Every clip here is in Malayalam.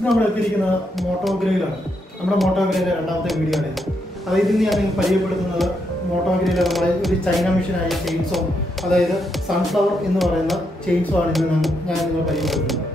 നമ്മൾ എത്തിയിരിക്കുന്നത് മോട്ടോഗ്രയിലാണ് നമ്മുടെ മോട്ടോഗ്രയിലെ രണ്ടാമത്തെ വീഡിയോ ആണ് അത് അതായത് ഇന്ന് ഞാൻ പരിചയപ്പെടുത്തുന്നത് മോട്ടോഗ്രയിലെ നമ്മുടെ ഒരു ചൈന മെഷീനായ ചെയിൻസോ അതായത് സൺഫ്ലവർ എന്ന് പറയുന്ന ചെയിൻസോ ആണ് ഇന്ന് ഞാൻ- നിങ്ങൾ പരിചയപ്പെടുത്തുന്നത്.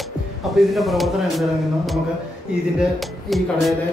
അപ്പോൾ ഇതിന്റെ പ്രവർത്തനം എന്താണെന്ന് നമുക്ക് ഇതിന്റെ ഈ കടയിലെ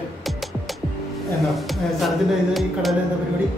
എന്താ സ്ഥലത്തിന്റെ ഇത് ഈ കടയിലെ എന്താ പരിപാടി?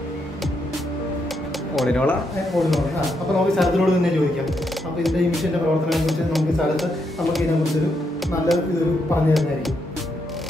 ഓളിനോള. ഓടുന്നുണ്ട് ആ അപ്പോൾ നമുക്ക് സ്ഥലത്തിനോട് തന്നെ ചോദിക്കാം. അപ്പോൾ ഇതിന്റെ ഈ മിഷീന്റെ പ്രവർത്തനത്തെക്കുറിച്ച് നമുക്ക് സ്ഥലത്ത് നമുക്ക് ഇതിനെക്കുറിച്ചൊരു നല്ല ഇത് പറഞ്ഞു തരുന്നതായിരിക്കും.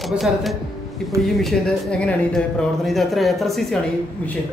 അപ്പോൾ സ്ഥലത്ത് ഇപ്പോൾ ഈ മെഷീന്റെ എങ്ങനെയാണ് ഇതിന്റെ പ്രവർത്തനം? ഇത് എത്ര എത്ര സി സി ആണ് ഈ മെഷീൻ?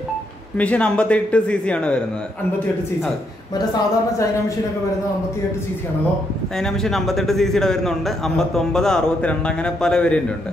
മെഷീൻ അമ്പത്തി എട്ട് സി സി ആണ് വരുന്നത്. അൻപത്തിയെട്ട് സി സി. മറ്റേ സാധാരണ ചൈന മെഷീനൊക്കെ വരുന്നത് അമ്പത്തിയെട്ട് സി സി ആണല്ലോ? ചൈന മിഷൻ അമ്പത്തെട്ട് സി സിയുടെ വരുന്നുണ്ട്. അമ്പത്തൊമ്പത് അറുപത്തിരണ്ട് അങ്ങനെ പല വേരിയന്റ് ഉണ്ട്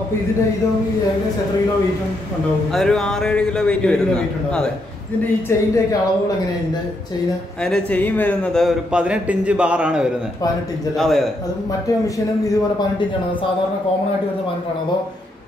അപ്പൊ ഇതിന്റെ ഇത് ഏകദേശം എത്ര കിലോ വെയിറ്റ് ഉണ്ടാവും? അതൊരു ആറേഴ് കിലോ വെയിറ്റ് വരുന്നത് അതെ. ഇതിന്റെ ഈ ചെയിന്റെ ഒക്കെ അളവുകൾ എങ്ങനെയാണ് ചെയിന് അതിന്റെ ചെയിൻ വരുന്നത് ഒരു പതിനെട്ട് ഇഞ്ച് ബാറാണ് വരുന്നത് പതിനെട്ട് ഇഞ്ച് അതെ, അതെ. അത് മറ്റേ മെഷീനും ഇതുപോലെ പതിനെട്ട് ഇഞ്ചാണ് സാധാരണ കോമൺ ആയിട്ട് വരുന്ന പതിനെട്ടാണ് അതോ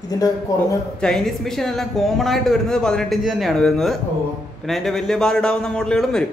ഇതിന്റെ കുറഞ്ഞ ചൈനീസ് മെഷീൻ എല്ലാം കോമൺ ആയിട്ട് വരുന്നത് പതിനെട്ട് ഇഞ്ച് തന്നെയാണ് വരുന്നത്. ഓ. പിന്നെ അതിന്റെ വലിയ ബാർ ഇടാവുന്ന മോഡലുകളും വരും.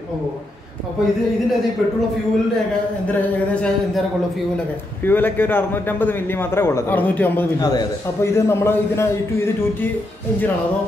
ഓ അപ്പൊ ഇത് ഇതിന്റെ ഈ പെട്രോൾ ഫ്യൂവലിന്റെ ഒക്കെ എന്തര ഏകദേശം എന്തേരം കൊള്ളും ഫ്യൂവലൊക്കെ? ഫ്യൂവലൊക്കെ ഒരു അറുന്നൂറ്റമ്പത് മില്ലി മാത്രമേ ഉള്ളൂ അറുന്നൂറ്റി അമ്പത് മില്ലി. അതെ, അതെ. അപ്പോൾ ഇത് നമ്മളെ ഇതിന് ടു- ഇത് ടു ടി എഞ്ചിനാണോ അതോ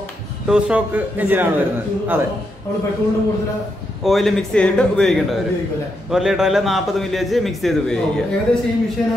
ടു സ്ട്രോക്ക് എഞ്ചിനാണ് വരുന്നത്. അതെ. നമ്മൾ പെട്രോളിന്റെ കൂടുതൽ ഓയിൽ മിക്സ് ചെയ്തിട്ട് ഉപയോഗിക്കേണ്ടി വരും. ഉപയോഗിക്കും അല്ലേ? ഒരു ലിറ്റർ അല്ല നാൽപ്പത് മില്ലി വെച്ച് മിക്സ് ചെയ്ത് ഉപയോഗിക്കുക. ഏകദേശം ഈ മെഷീൻ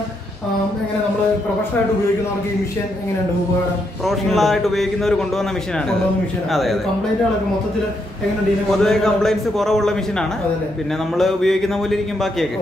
എങ്ങനെ നമ്മൾ പ്രൊഫഷണൽ ആയിട്ട് ഉപയോഗിക്കുന്നവർക്ക് ഈ മെഷീൻ എങ്ങനെയുണ്ട്? ഉപകാരം? പ്രൊഫഷണൽ ആയിട്ട് ഉപയോഗിക്കുന്നവർ കൊണ്ടുവന്ന മെഷീനാണ് അതെ അതെ. കംപ്ലൈന്റുകളൊക്കെ മൊത്തത്തിൽ എങ്ങനെയുണ്ട് പൊതുവെ കംപ്ലൈന്റ്സ് കംപ്ലൈൻസ് കുറവുള്ള മെഷീനാണ്? പിന്നെ നമ്മൾ ഉപയോഗിക്കുന്ന പോലെ ഇരിക്കും ബാക്കിയൊക്കെ.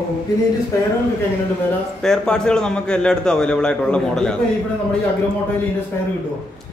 സ്പെയർ പാർട്സുകൾ നമുക്ക് എല്ലായിടത്തും അവൈലബിൾ ആയിട്ടുള്ള മോഡലാണ്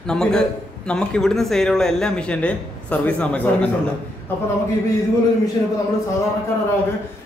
നമുക്ക് നമുക്ക് ഇവിടുന്ന് സെയിലുള്ള എല്ലാ മെഷീന്റെയും സർവീസ് നമുക്ക് അപ്പൊ നമുക്ക് ഇതുപോലെ ഒരു മെഷീൻ ഇപ്പൊ നമ്മൾ സാധാരണക്കാർ ഒരാൾക്ക് ഏഹ്,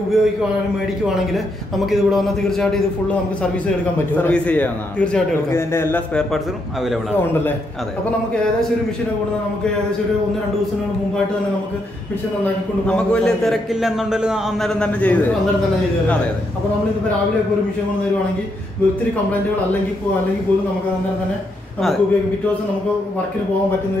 ഉപയോഗിക്കുവാണെങ്കിൽ മേടിക്കുവാണെങ്കിൽ നമുക്ക് ഇത് ഇവിടെ വന്നാൽ തീർച്ചയായിട്ടും ഇത് ഫുള്ള് നമുക്ക് സർവീസ് എടുക്കാൻ പറ്റും സർവീസ് ചെയ്യാവുന്നതാണ് തീർച്ചയായിട്ടും ഇതിന്റെ എല്ലാ സ്പെയർ പാർട്സും അവൈലബിൾ ആണ് ഉണ്ടല്ലേ അതെ. അപ്പൊ നമുക്ക് ഏകദേശം ഒരു മെഷീൻ കൂടുതൽ നമുക്ക് ഏകദേശം ഒരു ഒന്ന് രണ്ട് ദിവസങ്ങൾക്ക് മുമ്പായിട്ട് തന്നെ നമുക്ക് മെഷീൻ നന്നാക്കി കൊണ്ടുപോകും നമുക്ക് വലിയ. തിരക്കില്ല എന്നുണ്ടെങ്കിൽ അന്നേരം തന്നെ ചെയ്ത്. അന്നേരം തന്നെ ചെയ്തു. അതെ, അതെ. അപ്പൊ നമ്മളിപ്പോ രാവിലെ ഒക്കെ ഒരു മെഷീൻ കൊണ്ട് തരുവാണെങ്കിൽ ഒത്തിരി കംപ്ലൈന്റുകൾ അല്ലെങ്കിൽ അല്ലെങ്കിൽ പോലും നമുക്ക് അന്നേരം തന്നെ നമുക്ക് അതെ. ഉപയോഗിക്കും പിറ്റേ ദിവസം നമുക്ക് വർക്കിന് പോകാൻ പറ്റുന്ന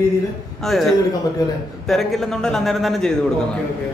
രീതിയിൽ. ചെയ്തെടുക്കാൻ പറ്റും അല്ലേ തിരക്കില്ലെന്നുണ്ടെങ്കിൽ അന്നേരം തന്നെ ചെയ്ത് ഓക്കെ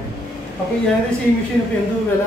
കൊടുക്കുന്നത് ഓക്കെ ഈ ഏകദേശം ഈ മെഷീൻ ഇപ്പൊ എന്ത് വില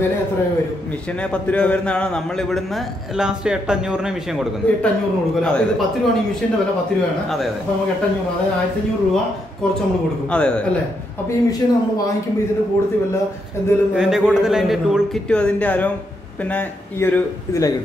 വില എത്ര വരും? മിഷന് പത്ത് രൂപ വരുന്നതാണ്. നമ്മൾ ഇവിടുന്ന് ലാസ്റ്റ് എട്ടഞ്ഞൂറിന് മിഷൻ കൊടുക്കുന്നത് എട്ടഞ്ഞൂറിന് കൊടുക്കും അതെ, ഇത്. പത്ത് രൂപയാണ് ഈ മെഷീന്റെ വില പത്ത് രൂപയാണ്. അതെ, അതെ. നമുക്ക് എട്ടഞ്ഞൂറ് അതായത് ആയിരത്തി അഞ്ഞൂറ് രൂപ കുറച്ച് നമ്മൾ കൊടുക്കും അതെ, അതെ. അല്ലേ? അപ്പൊ ഈ മെഷീൻ നമ്മൾ വാങ്ങിക്കുമ്പോൾ ഇതിന്റെ കൂടുതൽ വല്ല എന്തെങ്കിലും അതിന്റെ കൂടുതൽ അതിന്റെ ടൂൾ കിറ്റും അതിന്റെ അരവും പിന്നെ ഈ ഒരു ഇതിലേക്ക്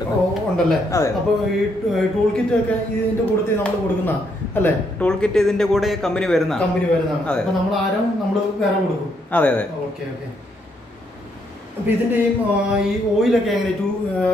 ഉണ്ടല്ലേ. അപ്പൊ ഈ ടൂൾ കിറ്റ് ഒക്കെ ഇതിന്റെ കൂടെ നമ്മൾ കൊടുക്കുന്ന അല്ലേ? ടൂൾ കിറ്റ് ഇതിന്റെ കൂടെ കമ്പനി വരുന്ന. കമ്പനി വരുന്നതാണ്. നമ്മൾ ആരും നമ്മൾ വേറെ കൊടുക്കും? അതെ അതെ. Okay okay. അപ്പൊ ഇതിന്റെ ഈ, ഓയിലൊക്കെ എങ്ങനെ? ടൂ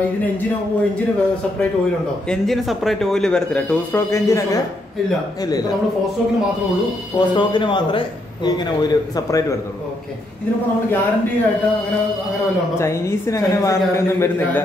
ഇതിന് എഞ്ചിന് എഞ്ചിന് സെപ്പറേറ്റ് ഓയിൽ ഉണ്ടോ? എഞ്ചിന് സെപ്പറേറ്റ് ഓയിൽ വരത്തില്ല. ടൂ സ്ട്രോക്ക് എഞ്ചിനൊക്കെ ഇല്ല. ഇല്ല, ഇല്ല. നമ്മൾ ഫോർ സ്ട്രോക്കിന് മാത്രമേ ഉള്ളൂ. ഫോർ സ്ട്രോക്കിന് മാത്രമേ ഇങ്ങനെ ഒരു സെപ്പറേറ്റ് വരത്തുള്ളൂ ചൈനീസിന് അങ്ങനെ വാറണ്ടി ഒന്നും വരുന്നില്ല.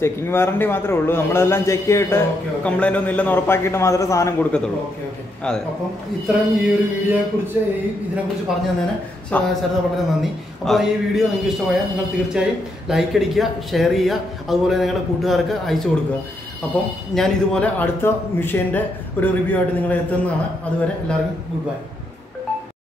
ചെക്കിംഗ് വാറണ്ടി മാത്രമേ ഉള്ളൂ. നമ്മളെല്ലാം ചെക്ക് ചെയ്തിട്ട്. കംപ്ലൈന്റ് ഒന്നും ഇല്ലെന്ന് ഉറപ്പാക്കിയിട്ട് മാത്രമേ സാധനം കൊടുക്കത്തുള്ളൂ. അതെ. അപ്പം ഇത്രയും ഈ ഒരു വീഡിയോയെ കുറിച്ച് ഇതിനെ കുറിച്ച് പറഞ്ഞു തന്നതിന് ശ- ശരത വളരെ നന്ദി. അപ്പോൾ ഈ വീഡിയോ നിങ്ങൾക്ക് ഇഷ്ടമായാൽ നിങ്ങൾ തീർച്ചയായും ലൈക്ക് അടിക്കുക ഷെയർ ചെയ്യുക അതുപോലെ നിങ്ങളുടെ കൂട്ടുകാർക്ക് അയച്ചു കൊടുക്കുക. അപ്പം ഞാൻ ഇതുപോലെ അടുത്ത മിഷീന്റെ ഒരു റിവ്യൂ ആയിട്ട് നിങ്ങളെ എത്തുന്നതാണ്. അതുവരെ എല്ലാവർക്കും ഗുഡ് ബൈ